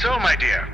So, my dear,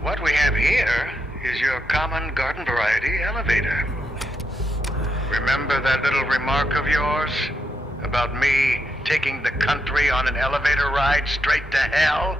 what we have here is your common garden variety elevator. Remember that little remark of yours about me taking the country on an elevator ride straight to hell?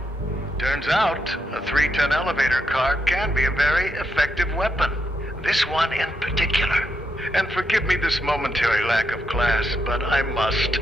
Turns out, a three ton elevator car can be a very effective weapon. This one in particular. And forgive me this momentary lack of class, but I must.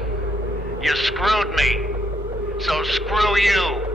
You screwed me. So screw you.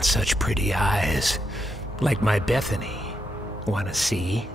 Such pretty eyes. Like my Bethany. Wanna see?